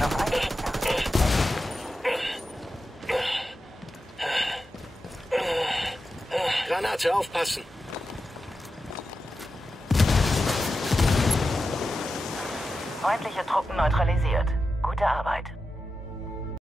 Noch. Granate, aufpassen. Feindliche Truppen neutralisiert. Gute Arbeit.